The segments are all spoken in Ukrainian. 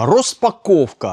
Розпаковка.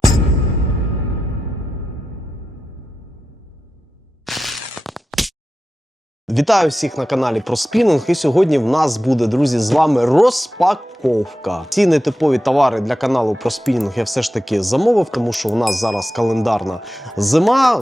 Вітаю всіх на каналі про спінінг. І сьогодні в нас буде, друзі, з вами розпаковка. Ці нетипові товари для каналу про спінінг я все ж таки замовив, тому що в нас зараз календарна зима.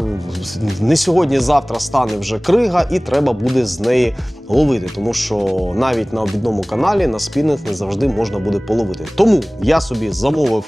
Не сьогодні, завтра стане вже крига, і треба буде з неї ловити. Тому що навіть на обідному каналі на спінінг не завжди можна буде половити. Тому я собі замовив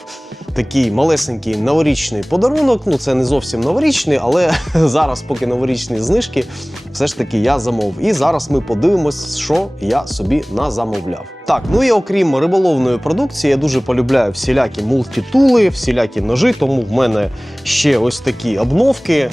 такий малесенький новорічний подарунок. Ну, це не зовсім новорічний, але зараз, поки новорічні знижки, все ж таки я замовив. І зараз ми подивимось, що я собі назамовляв. Так, ну і окрім риболовної продукції, я дуже полюбляю всілякі мультитули, всілякі ножи, тому в мене ще ось такі обновки.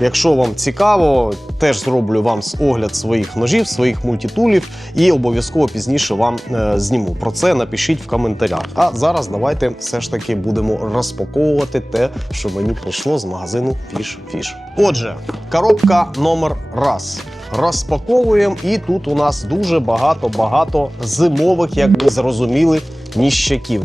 Якщо вам цікаво, теж зроблю вам огляд своїх ножів, своїх мультитулів і обов'язково пізніше вам е, зніму. Про це напишіть в коментарях. А зараз давайте все ж таки будемо розпаковувати те, що мені прийшло з магазину Fish Fish. Отже, коробка номер раз. Розпаковуємо, і тут у нас дуже багато-багато зимових, як ви зрозуміли, ніщаків.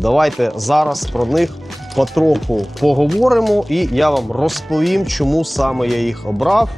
Давайте зараз про них потроху поговоримо, і я вам розповім, чому саме я їх обрав.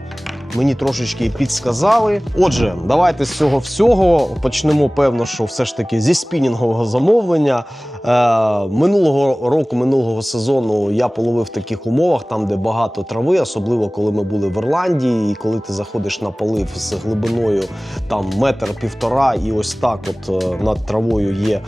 Мені трошечки підсказали. Отже, давайте з цього всього почнемо. Певно, що все ж таки зі спінінгового замовлення. Е, минулого року, минулого сезону я половив в таких умовах, там де багато трави, особливо коли ми були в Ірландії, і коли ти заходиш на полив з глибиною там метр півтора, і ось так, от е, над травою є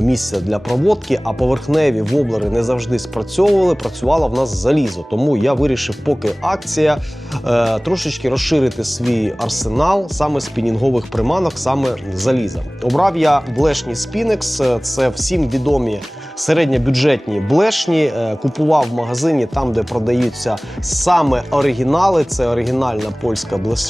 місце для проводки. А поверхневі воблери не завжди спрацьовували. Працювало в нас залізо. Тому я вирішив, поки акція, е, трошечки розширити свій арсенал саме спінінгових приманок, саме заліза. Обрав я блешні Spinex, це всім відомі середньобюджетні блешні. Е, Купував в магазині там, де продаються саме оригінали. Це оригінальна польська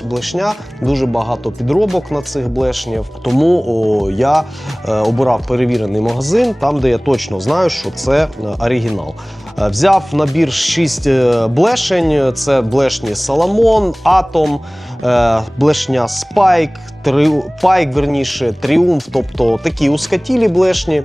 блешня. Дуже багато підробок на цих блешнів. Тому о, я е, обирав перевірений магазин, там, де я точно знаю, що це е, оригінал. Е, Взяв набір 6 блешень. Це блешні Соломон, Атом, блешня Спайк, Пайк, верніше, Тріумф, тобто такі ускатілі блешні.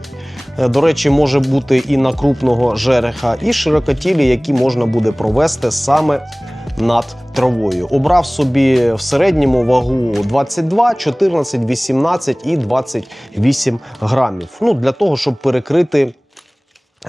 Е, До речі, може бути і на крупного жереха, і широкотілі, які можна буде провести саме над травою. Обрав собі в середньому вагу 22, 14, 18 і 28 грамів. Ну, для того, щоб перекрити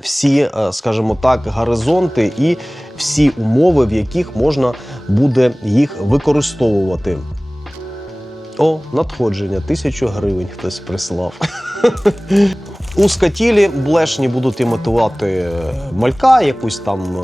всі, е, скажімо так, горизонти і всі умови, в яких можна буде їх використовувати. О, надходження, тисячу гривень хтось прислав. У скатілі блешні будуть імітувати е, малька, якусь там е,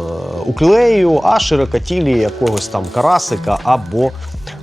уклею, а широкотілі якогось там карасика або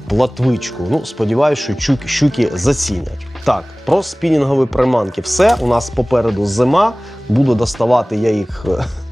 платвичку. Ну, сподіваюся, що щуки зацінять. Так, про спінінгові приманки. Все у нас попереду зима. Буду доставати я їх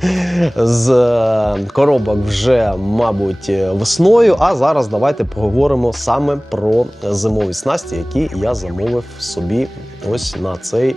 е, з е, коробок вже, мабуть, е, весною. А зараз давайте поговоримо саме про зимові снасті, які я замовив собі ось на цей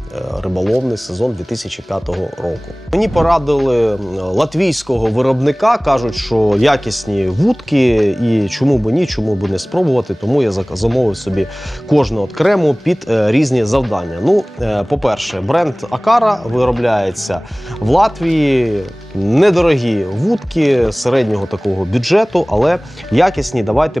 риболовний сезон 2005 року. Мені порадили латвійського виробника, кажуть, що якісні вудки, і чому б ні, чому б не спробувати. Тому я замовив собі кожну окрему під е, різні завдання. Ну, е, по-перше, бренд Акара виробляється в Латвії. Недорогі вудки середнього такого бюджету, але якісні. Давайте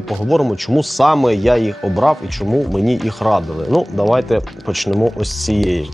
поговоримо, чому саме я їх обрав і чому мені їх радили. Ну, давайте почнемо ось цієї.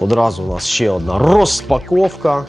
Одразу у нас ще одна розпаковка.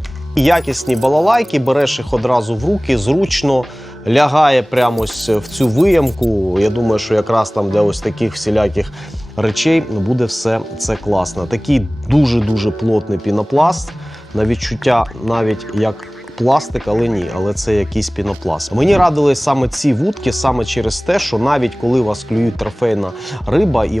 Якісні балалайки, береш їх одразу в руки, зручно. Лягає прямо ось в цю виямку. Я думаю, що якраз там для ось таких всіляких речей буде все це класно. Такий дуже-дуже плотний пінопласт. На відчуття навіть як пластик, але ні, але це якийсь пінопласт. Мені радили саме ці вудки, саме через те, що навіть коли вас клюють трофейна риба і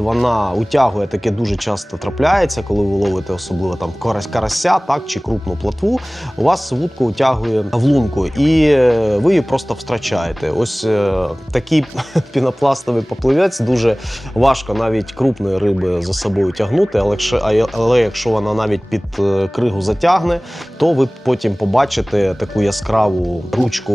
вона утягує, таке дуже часто трапляється, коли ви ловите особливо там карася, так чи крупну платву, у вас вудку утягує в лунку, і е, ви її просто втрачаєте. Ось е, такий пінопластовий поплавець дуже важко навіть крупної риби за собою тягнути, але якщо, але якщо вона навіть під е, кригу затягне, то ви потім побачите таку яскраву ручку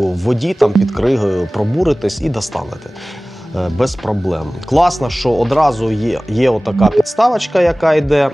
в воді, там під кригою пробуритесь і достанете. Без проблем. Класно, що одразу є, є отака підставочка, яка йде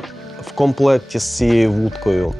в комплекті з цією вудкою.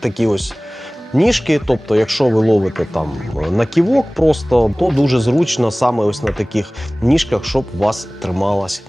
Такі ось ніжки. Тобто, якщо ви ловите там на ківок просто, то дуже зручно саме ось на таких ніжках, щоб у вас трималась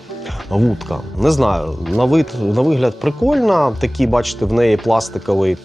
вудка. Не знаю, на вид на вигляд прикольна. Такий, бачите, в неї пластиковий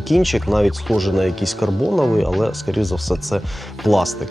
кінчик, навіть схожий на якийсь карбоновий, але, скоріш за все, це пластик.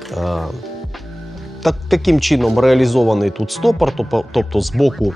Так, таким чином реалізований тут стопор, тобто, тобто збоку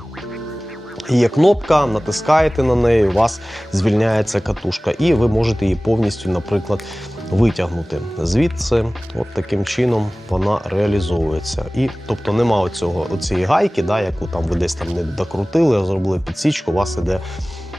є кнопка, натискаєте на неї, у вас звільняється катушка, і ви можете її повністю, наприклад, витягнути звідси. От таким чином вона реалізовується. І тобто нема оцього, оцієї гайки, да, яку там ви десь там не докрутили, зробили підсічку, у вас іде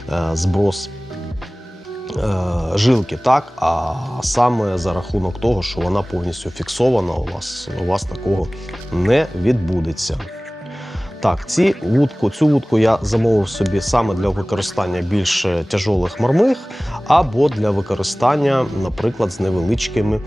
е, зброс. Е, Жилки, так, а саме за рахунок того, що вона повністю фіксована, у вас у вас такого не відбудеться. Так, ці вудку, цю вудку я замовив собі саме для використання більш тяжолих мормих, або для використання, наприклад, з невеличкими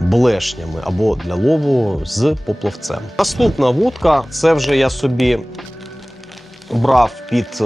блешнями, або для лову з поплавцем. Наступна вудка це вже я собі брав під е,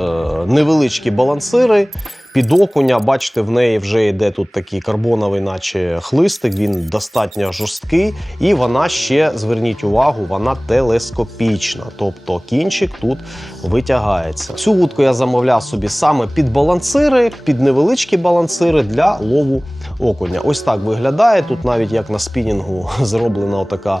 невеличкі балансири. Під окуня, бачите, в неї вже йде тут такий карбоновий, наче хлистик, він достатньо жорсткий, і вона ще, зверніть увагу, вона телескопічна. Тобто кінчик тут витягається. Цю вудку я замовляв собі саме під балансири, під невеличкі балансири для лову окуня. Ось так виглядає. Тут навіть як на спінінгу зроблена така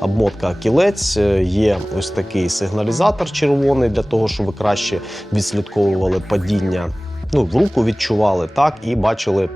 обмотка кілець. Е, Є ось такий сигналізатор червоний для того, щоб ви краще відслідковували падіння ну, в руку відчували так і бачили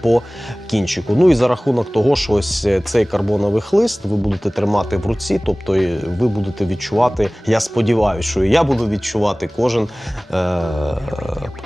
по кінчику. Ну і за рахунок того, що ось е, цей карбоновий хлист ви будете тримати в руці, тобто ви будете відчувати, я сподіваюся, що я буду відчувати кожен, е,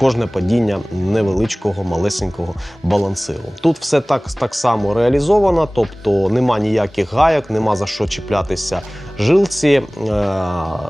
кожне падіння невеличкого, малесенького балансиру. Тут все так, так само реалізовано, тобто нема ніяких гайок, нема за що чіплятися жилці, е,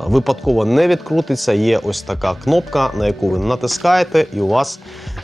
випадково не відкрутиться. Є ось така кнопка, на яку ви натискаєте, і у вас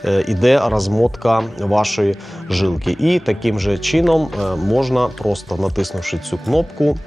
е, іде розмотка вашої жилки. І таким же чином е, можна просто натиснувши цю кнопку.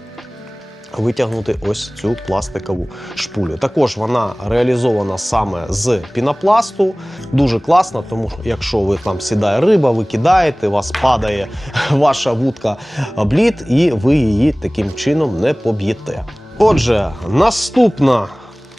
Витягнути ось цю пластикову шпулю. Також вона реалізована саме з пінопласту. Дуже класно, тому що якщо ви там сідає риба, ви кидаєте, у вас падає ваша вудка об лід, і ви її таким чином не поб'єте. Отже, наступна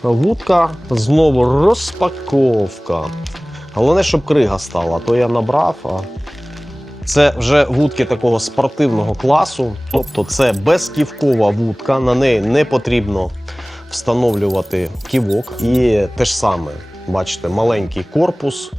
вудка знову розпаковка. Головне, щоб крига стала, то я набрав. а це вже вудки такого спортивного класу, тобто це безківкова вудка, на неї не потрібно встановлювати ківок. І те ж саме, бачите, маленький корпус.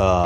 Е,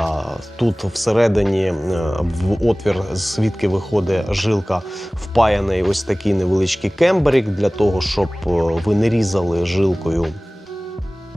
Тут всередині е, в отвір, звідки виходить жилка, впаяний ось такий невеличкий кемберик для того, щоб е, ви не різали жилкою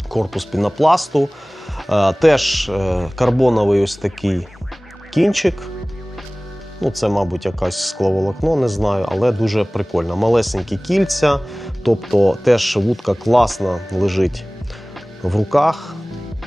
корпус пінопласту. Теж карбоновий ось такий кінчик. Ну, це, мабуть, якась скловолокно, не знаю, але дуже прикольно. Малесенькі кільця, тобто теж вудка класно лежить в руках.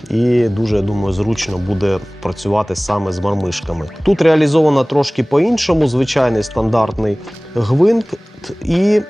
І дуже, я думаю, зручно буде працювати саме з мармишками. Тут реалізовано трошки по-іншому, звичайний стандартний гвинт, і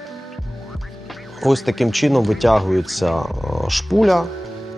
ось таким чином витягується е, шпуля,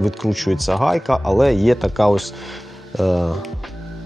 відкручується гайка, але є така ось е,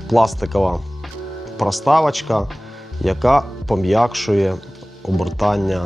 пластикова проставочка, яка пом'якшує обертання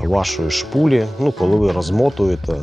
вашої шпулі, ну, коли ви розмотуєте,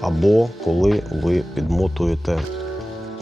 або коли ви підмотуєте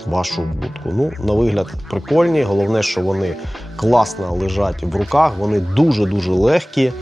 вашу будку. Ну, на вигляд прикольні. Головне, що вони класно лежать в руках, вони дуже-дуже легкі.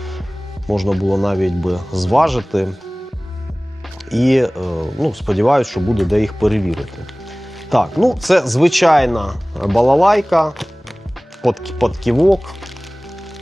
Можна було навіть би зважити. І е, ну, сподіваюся, що буде де їх перевірити. Так, ну це звичайна балалайка під, під ківок,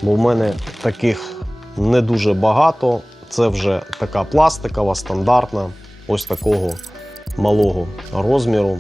бо в мене таких не дуже багато. Це вже така пластикова, стандартна, ось такого малого розміру.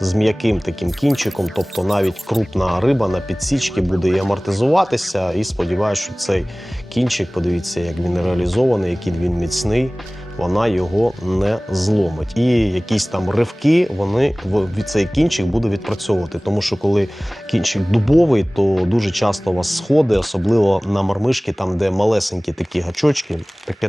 З м'яким таким кінчиком, тобто навіть крупна риба на підсічці буде і амортизуватися. І сподіваюся, що цей кінчик, подивіться, як він реалізований, який він міцний, вона його не зломить. І якісь там ривки вони від цей кінчик буде відпрацьовувати. Тому що коли кінчик дубовий, то дуже часто у вас сходи, особливо на мармишки, там де малесенькі такі гачочки, таке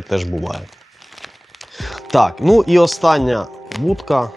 теж буває. Так, ну і остання вудка.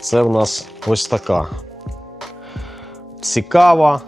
Це в нас ось така. Цікава.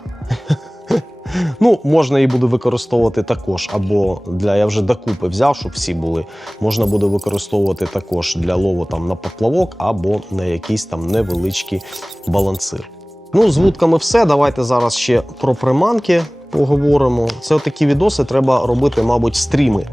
Ну, можна її буде використовувати також. Або для я вже докупи взяв, щоб всі були. Можна буде використовувати також для лову там на поплавок або на якийсь там невеличкий балансир. Ну, з вудками все. Давайте зараз ще про приманки поговоримо. Це такі відоси треба робити, мабуть, стріми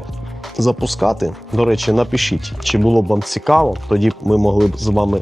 запускати. До речі, напишіть, чи було б вам цікаво, тоді б ми могли б з вами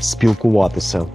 спілкуватися.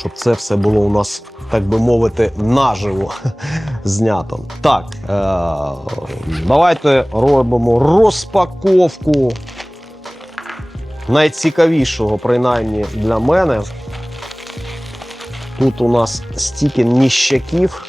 Щоб це все було у нас, так би мовити, наживо знято. Так, е- давайте робимо розпаковку найцікавішого, принаймні для мене. Тут у нас стільки ніщаків.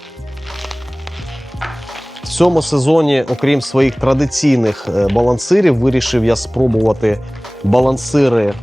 В цьому сезоні, окрім своїх традиційних е, балансирів, вирішив я спробувати балансири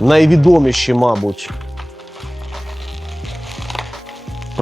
найвідоміші, мабуть.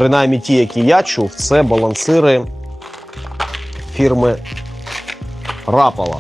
Принаймні ті, які я чув, це балансири фірми Rapala.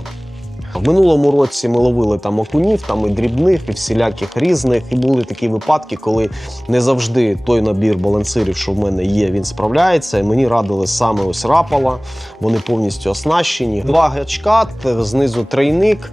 В минулому році ми ловили там окунів, там і дрібних, і всіляких різних. І були такі випадки, коли не завжди той набір балансирів, що в мене є, він справляється. І мені радили саме ось рапала. Вони повністю оснащені. Два гачка, знизу тройник.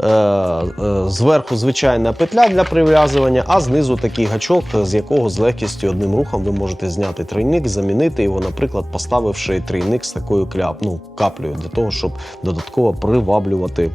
Е, е, Зверху звичайна петля для прив'язування, а знизу такий гачок, з якого з легкістю одним рухом ви можете зняти тройник, замінити його, наприклад, поставивши трійник з такою кляп, ну, каплею для того, щоб додатково приваблювати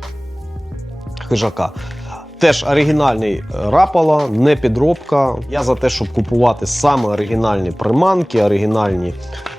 хижака. Теж оригінальний е, рапала, не підробка. Я за те, щоб купувати саме оригінальні приманки, оригінальні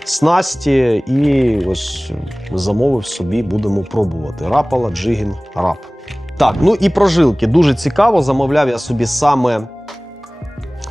снасті. І ось замовив собі, будемо пробувати. Рапала, джигін, рап. Так, ну і прожилки. Дуже цікаво. Замовляв я собі саме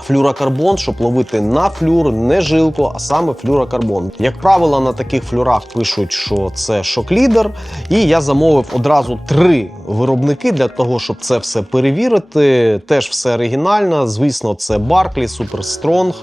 флюрокарбон, щоб ловити на флюр, не жилку, а саме флюрокарбон. Як правило, на таких флюрах пишуть, що це шок-лідер. І я замовив одразу три виробники для того, щоб це все перевірити. Теж все оригінально. Звісно, це Barkley Super Strong.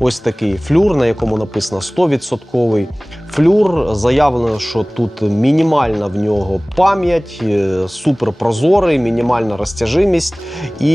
Ось такий флюр, на якому написано 100% флюр. Заявлено, що тут мінімальна в нього пам'ять, е, супер прозорий, мінімальна розтяжимість, і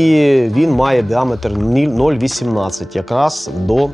він має діаметр 0,18 якраз до.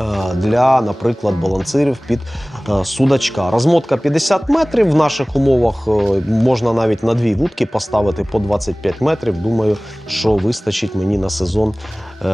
Е, Для, наприклад, балансирів під е, судачка. Розмотка 50 метрів. В наших умовах е, можна навіть на дві вудки поставити по 25 метрів. Думаю, що вистачить мені на сезон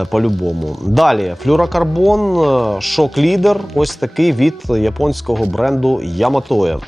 по-любому. Далі флюрокарбон, шок-лідер. Ось такий від японського бренду Yamatoe.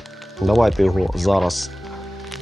Давайте його зараз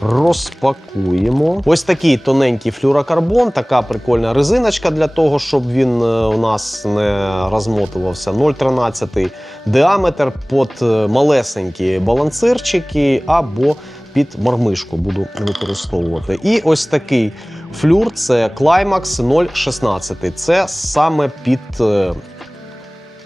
розпакуємо. Ось такий тоненький флюрокарбон, така прикольна резиночка для того, щоб він е, у нас не розмотувався. 0,13 діаметр під е, малесенькі балансирчики або під мармишку буду використовувати. І ось такий флюр це Climax 0,16. Це саме під е,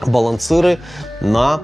балансири на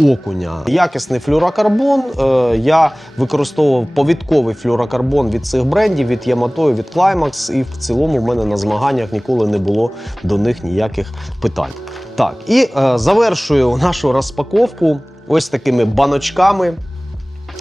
окуня. Якісний флюрокарбон. Е, я використовував повідковий флюрокарбон від цих брендів, від Yamato, від Climax, і в цілому в мене на змаганнях ніколи не було до них ніяких питань. Так, і е, завершую нашу розпаковку ось такими баночками.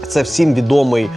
Це всім відомий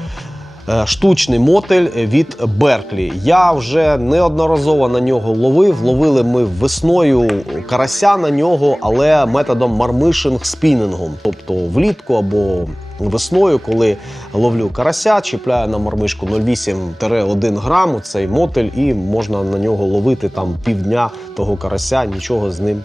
штучний мотель від Берклі. Я вже неодноразово на нього ловив. Ловили ми весною карася на нього, але методом мармишинг спінінгом. Тобто влітку або весною, коли ловлю карася, чіпляю на мармишку 0,8-1 грам цей мотель, і можна на нього ловити там півдня того карася, нічого з ним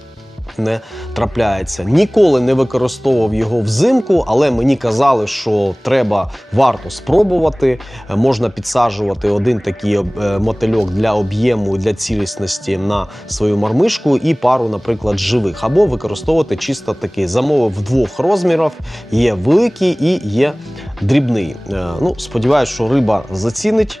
не трапляється. Ніколи не використовував його взимку, але мені казали, що треба варто спробувати. Е, Можна підсаджувати один такий е, мотильок для об'єму для цілісності на свою мармишку і пару, наприклад, живих, або використовувати чисто такий замовив двох розмірах. Є великий і є дрібний. Е, Ну, сподіваюся, що риба зацінить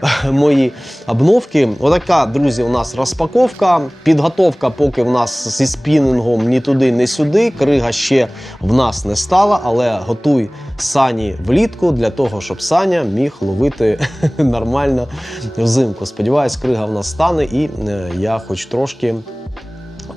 мої обновки. Отака, друзі, у нас розпаковка. Підготовка поки в нас зі спінингом ні туди, ні сюди. Крига ще в нас не стала, але готуй сані влітку для того, щоб Саня міг ловити нормально взимку. Сподіваюсь, крига в нас стане, і е, я хоч трошки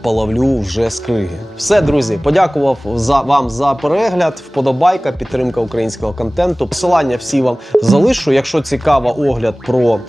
половлю вже з криги. Все, друзі, подякував за вам за перегляд. Вподобайка, підтримка українського контенту. Посилання всі вам залишу. Якщо цікаво огляд про.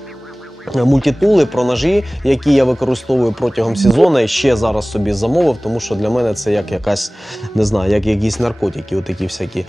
Мультитули про ножі, які я використовую протягом сезону, ще зараз собі замовив, тому що для мене це як якась не знаю, як якісь наркотики, отакі всякі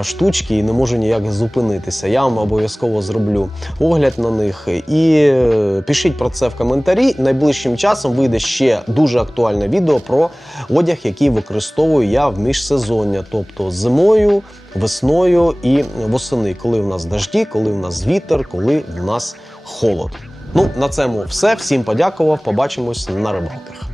е, штучки, і не можу ніяк зупинитися. Я вам обов'язково зроблю огляд на них. І е, пишіть про це в коментарі. Найближчим часом вийде ще дуже актуальне відео про одяг, який використовую я в міжсезоння, тобто зимою, весною і восени, коли в нас дожді, коли в нас вітер, коли в нас холод. Ну, на цьому все. Всім подякував. Побачимось на рибалках.